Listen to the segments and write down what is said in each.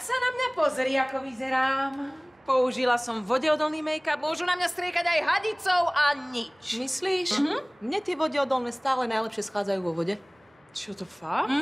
sa na mňa pozri, ako vyzerám. Použila som vodeodolný make-up, môžu na mňa striekať aj hadicou a nič. Myslíš? Mne tie vodeodolné stále najlepšie schádzajú vo vode. Čo to fakt?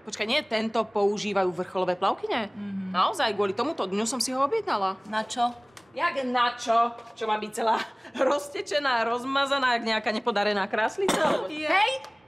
Počkaj, nie tento používajú vrcholové plavkyne? Naozaj, kvôli tomuto dňu som si ho objednala. Na čo? Jak na čo? Čo má byť celá roztečená, rozmazaná, jak nejaká nepodarená kráslica? alebo-. Hej!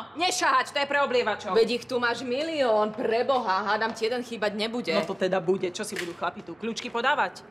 No, no, nešahať, to je pre oblievačov. Veď ich tu máš milión, preboha, hádam ti jeden chýbať nebude. No to teda bude, čo si budú chlapi tu kľúčky podávať?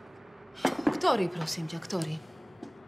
Ktorý, prosím ťa, ktorý?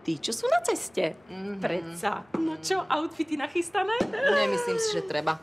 Tí, čo sú na ceste. Predsa. No čo, outfity nachystané? Nemyslím si, že treba.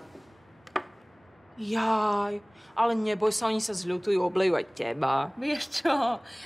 Jaj, ale neboj sa, oni sa zľutujú, oblejú aj teba. Vieš čo?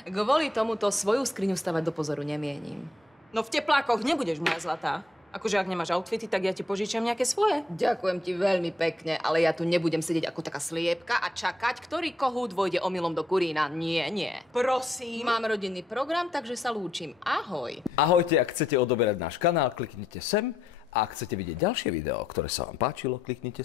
Kvôli tomuto svoju skriňu stavať do pozoru nemienim. No v teplákoch nebudeš moja zlatá. Akože ak nemáš outfity, tak ja ti požičiam nejaké svoje. Ďakujem ti veľmi pekne, ale ja tu nebudem sedieť ako taká sliepka a čakať, ktorý kohút vojde omylom do kurína. Nie, nie. Prosím. Mám rodinný program, takže sa lúčim. Ahoj. Ahojte, ak chcete odoberať náš kanál, kliknite sem. A ak chcete vidieť ďalšie video, ktoré sa vám páčilo, kliknite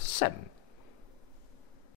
sem.